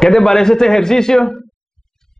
¿Qué te parece este ejercicio?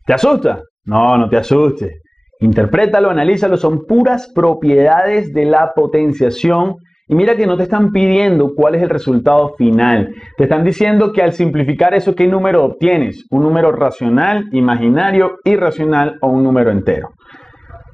¿Te asusta? No, no te asustes. Interprétalo, analízalo, son puras propiedades de la potenciación. Y mira que no te están pidiendo cuál es el resultado final. Te están diciendo que al simplificar eso, ¿qué número obtienes? ¿Un número racional, imaginario, irracional o un número entero?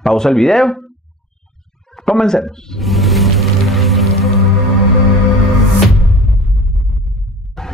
Pausa el video. Comencemos.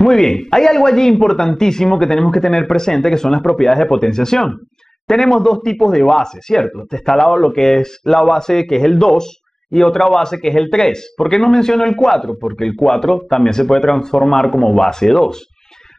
Muy bien, hay algo allí importantísimo que tenemos que tener presente que son las propiedades de potenciación. Tenemos dos tipos de bases, ¿cierto? Está lado lo que es la base que es el 2 y otra base que es el 3. ¿Por qué no menciono el 4? Porque el 4 también se puede transformar como base 2.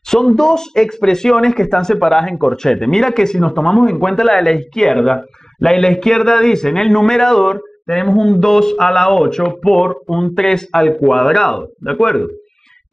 Son dos expresiones que están separadas en corchete. Mira que si nos tomamos en cuenta la de la izquierda, la de la izquierda dice en el numerador tenemos un 2 a la 8 por un 3 al cuadrado, ¿de acuerdo?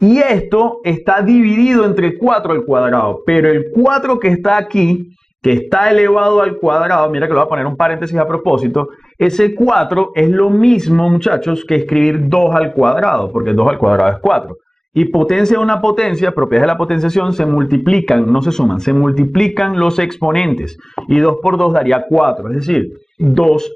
Y esto está dividido entre 4 al cuadrado, pero el 4 que está aquí, que está elevado al cuadrado, mira que lo voy a poner un paréntesis a propósito, ese 4 es lo mismo, muchachos, que escribir 2 al cuadrado, porque 2 al cuadrado es 4. Y potencia una potencia, propiedades de la potenciación, se multiplican, no se suman, se multiplican los exponentes. Y 2 por 2 daría 4, es decir, 2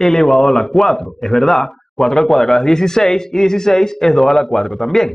elevado a la 4. Es verdad, 4 al cuadrado es 16 y 16 es 2 a la 4 también.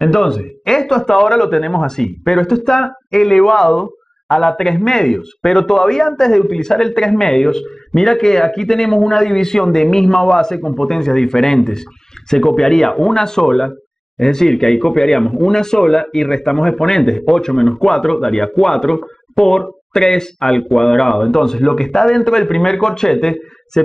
Entonces, esto hasta ahora lo tenemos así, pero esto está elevado a la 3 medios. Pero todavía antes de utilizar el 3 medios, mira que aquí tenemos una división de misma base con potencias diferentes. Se copiaría una sola, es decir, que ahí copiaríamos una sola y restamos exponentes. 8 menos 4 daría 4 por 3 al cuadrado. Entonces, lo que está dentro del primer corchete se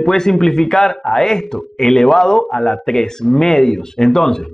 puede simplificar a esto, elevado a la 3 medios. Entonces,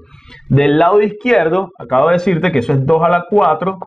del lado izquierdo, acabo de decirte que eso es 2 a la 4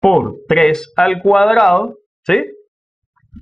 por 3 al cuadrado, ¿sí?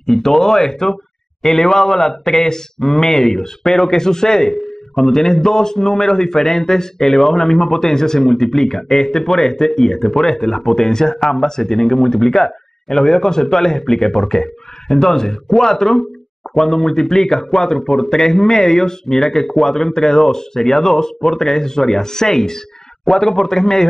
Y todo esto elevado a la 3 medios. Pero ¿qué sucede? Cuando tienes dos números diferentes elevados a la misma potencia, se multiplica este por este y este por este. Las potencias ambas se tienen que multiplicar. En los videos conceptuales expliqué por qué. Entonces, 4, cuando multiplicas 4 por 3 medios, mira que 4 entre 2 sería 2, por 3 eso sería 6. 4 por 3 medios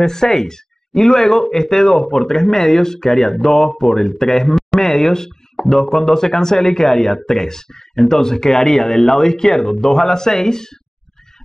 es 6. Y luego este 2 por 3 medios quedaría 2 por el 3 medios. 2 con 2 se cancela y quedaría 3. Entonces quedaría del lado izquierdo 2 a la 6.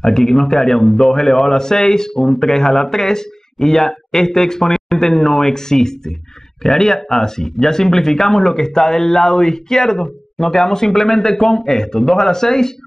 Aquí nos quedaría un 2 elevado a la 6, un 3 a la 3. Y ya este exponente no existe. Quedaría así. Ya simplificamos lo que está del lado izquierdo. Nos quedamos simplemente con esto. 2 a la 6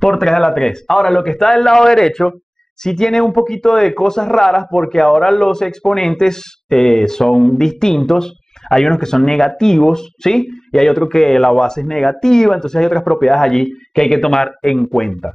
por 3 a la 3. Ahora lo que está del lado derecho sí tiene un poquito de cosas raras porque ahora los exponentes eh, son distintos. Hay unos que son negativos, ¿sí? Y hay otro que la base es negativa, entonces hay otras propiedades allí que hay que tomar en cuenta.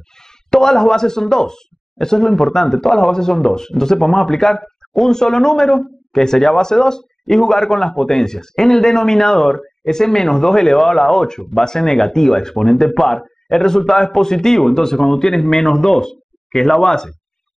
Todas las bases son dos. Eso es lo importante. Todas las bases son dos. Entonces podemos aplicar un solo número, que sería base 2, y jugar con las potencias. En el denominador, ese menos 2 elevado a la 8, base negativa, exponente par, el resultado es positivo. Entonces, cuando tienes menos 2, que es la base,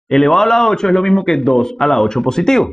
elevado a la 8 es lo mismo que 2 a la 8 positivo.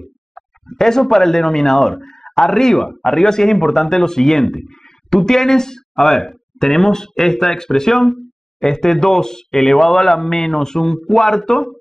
Eso es para el denominador. Arriba, arriba sí es importante lo siguiente. Tú tienes, a ver, tenemos esta expresión, este 2 elevado a la menos un cuarto,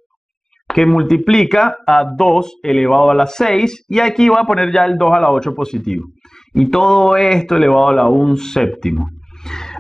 que multiplica a 2 elevado a la 6, y aquí voy a poner ya el 2 a la 8 positivo. Y todo esto elevado a la 1 séptimo.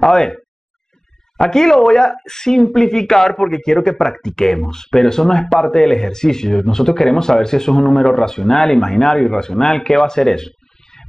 A ver, Aquí lo voy a simplificar porque quiero que practiquemos, pero eso no es parte del ejercicio. Nosotros queremos saber si eso es un número racional, imaginario, irracional, ¿qué va a ser eso?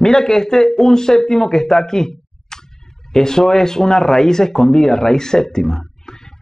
Mira que este un séptimo que está aquí, eso es una raíz escondida, raíz séptima.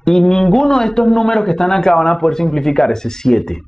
Y ninguno de estos números que están acá van a poder simplificar ese 7.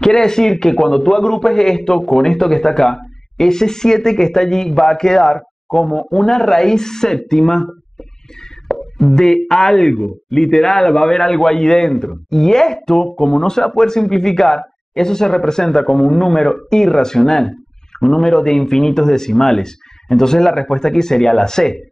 Quiere decir que cuando tú agrupes esto con esto que está acá, ese 7 que está allí va a quedar como una raíz séptima de algo, literal, va a haber algo ahí dentro. Y esto, como no se va a poder simplificar, eso se representa como un número irracional, un número de infinitos decimales. Entonces la respuesta aquí sería la C,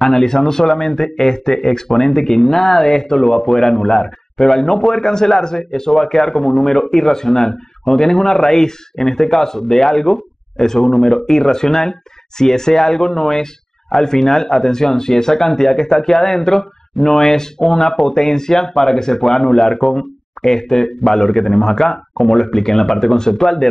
analizando solamente este exponente que nada de esto lo va a poder anular. Pero al no poder cancelarse, eso va a quedar como un número irracional. Cuando tienes una raíz, en este caso, de algo, eso es un número irracional. Si ese algo no es al final, atención, si esa cantidad que está aquí adentro no es una potencia para que se pueda anular con este valor que tenemos acá, como lo expliqué en la parte conceptual de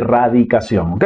radicación.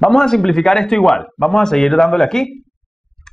Vamos a simplificar esto igual. Vamos a seguir dándole aquí.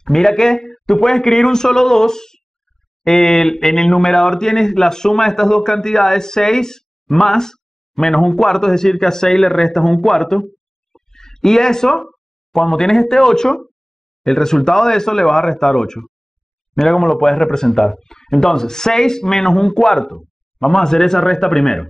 Mira que tú puedes escribir un solo 2. en el numerador tienes la suma de estas dos cantidades, 6 más menos un cuarto, es decir, que a 6 le restas un cuarto. Y eso, cuando tienes este 8, el resultado de eso le vas a restar 8. Mira cómo lo puedes representar. Entonces, 6 menos un cuarto. Vamos a hacer esa resta primero.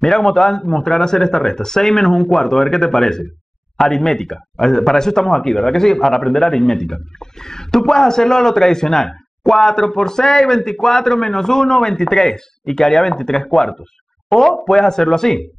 Mira cómo te va a mostrar hacer esta resta. 6 menos un cuarto, a ver qué te parece. Aritmética. Para eso estamos aquí, ¿verdad que sí? Para aprender aritmética. Tú puedes hacerlo a lo tradicional. 4 por 6, 24 menos 1, 23. Y quedaría 23 cuartos. O puedes hacerlo así.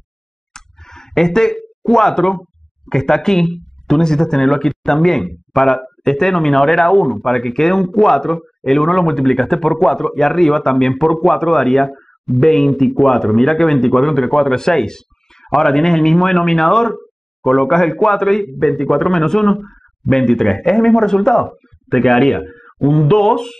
Este 4 que está aquí, tú necesitas tenerlo aquí también. Para, este denominador era 1. Para que quede un 4, el 1 lo multiplicaste por 4 y arriba también por 4 daría 24. Mira que 24 entre 4 es 6. Ahora tienes el mismo denominador, colocas el 4 y 24 menos 1, 23. Es el mismo resultado. Te quedaría un 2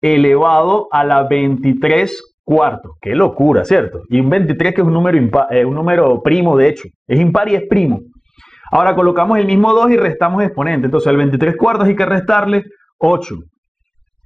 elevado a la 23 cuartos. Qué locura, ¿cierto? Y un 23 que es un número, eh, un número primo, de hecho. Es impar y es primo. Ahora colocamos el mismo 2 y restamos exponente. Entonces al 23 cuartos hay que restarle 8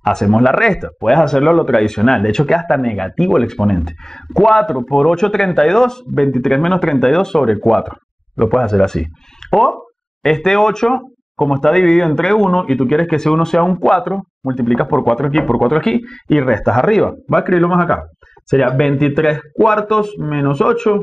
hacemos la resta. Puedes hacerlo lo tradicional. De hecho, queda hasta negativo el exponente. 4 por 8, 32. 23 menos 32 sobre 4. Lo puedes hacer así. O este 8, como está dividido entre 1 y tú quieres que ese 1 sea un 4, multiplicas por 4 aquí, por 4 aquí y restas arriba. Va a escribirlo más acá. Sería 23 cuartos menos 8.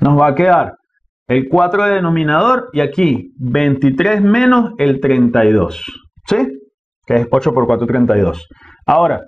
Nos va a quedar el 4 de denominador y aquí 23 menos el 32. ¿Sí? que es 8 por 4, 32. Ahora,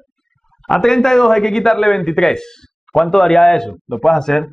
a 32 hay que quitarle 23. ¿Cuánto daría eso? Lo puedes hacer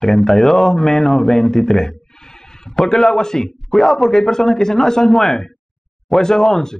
32 menos 23. ¿Por qué lo hago así? Cuidado porque hay personas que dicen, no, eso es 9 o eso es 11.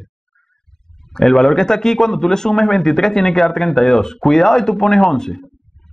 El valor que está aquí, cuando tú le sumes 23, tiene que dar 32. Cuidado y tú pones 11.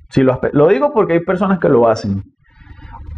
Si lo, lo digo porque hay personas que lo hacen.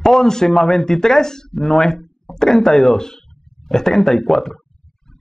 11 más 23 no es 32, es 34.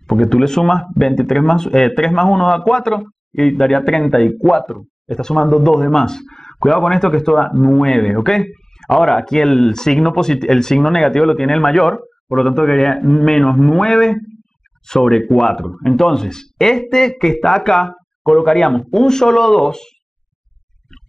Porque tú le sumas 23 más, 3 eh, más 1 da 4 y daría 34. Está sumando 2 de más. Cuidado con esto que esto da 9, ¿ok? Ahora, aquí el signo, el signo negativo lo tiene el mayor, por lo tanto quedaría menos 9 sobre 4. Entonces, este que está acá, colocaríamos un solo 2,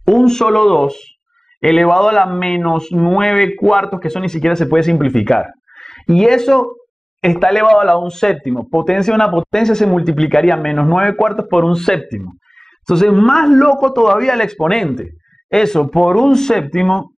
un solo 2, elevado a la menos 9 cuartos, que eso ni siquiera se puede simplificar. Y eso está elevado a la un séptimo. Potencia de una potencia se multiplicaría menos 9 cuartos por un séptimo. Entonces, más loco todavía el exponente. Eso por un séptimo,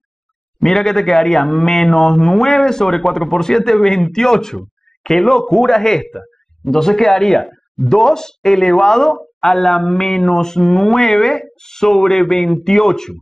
mira que te quedaría menos 9 sobre 4 por 7, 28. ¿Qué locura es esta? Entonces quedaría 2 elevado a la menos 9 sobre 28.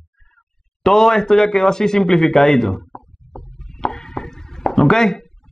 Todo esto ya quedó así simplificadito. ¿Ok?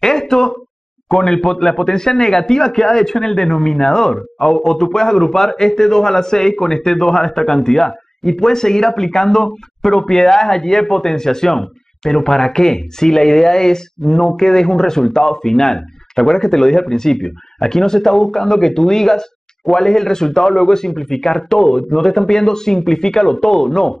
Esto con la potencia negativa que ha hecho en el denominador. O, tú puedes agrupar este 2 a la 6 con este 2 a esta cantidad. Y puedes seguir aplicando propiedades allí de potenciación. Pero ¿para qué? Si la idea es no que deje un resultado final. ¿Recuerdas que te lo dije al principio? Aquí no se está buscando que tú digas cuál es el resultado luego de simplificar todo. No te están pidiendo simplifícalo todo. No,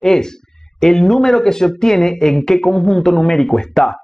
es el número que se obtiene en qué conjunto numérico está.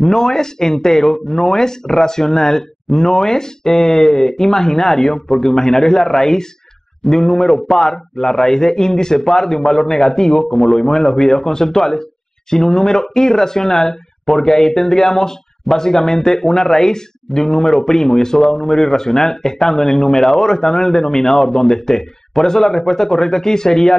No es entero, no es racional, no es eh, imaginario, porque imaginario es la raíz de un número par, la raíz de índice par de un valor negativo, como lo vimos en los videos conceptuales, sino un número irracional, porque ahí tendríamos básicamente una raíz de un número primo y eso da un número irracional estando en el numerador o estando en el denominador, donde esté. Por eso la respuesta correcta aquí sería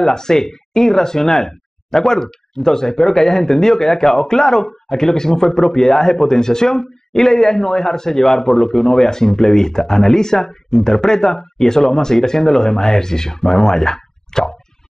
la C, irracional. ¿De acuerdo? Entonces, espero que hayas entendido, que haya quedado claro. Aquí lo que hicimos fue propiedades de potenciación y la idea es no dejarse llevar por lo que uno ve a simple vista. Analiza, interpreta y eso lo vamos a seguir haciendo en los demás ejercicios. Nos vemos allá.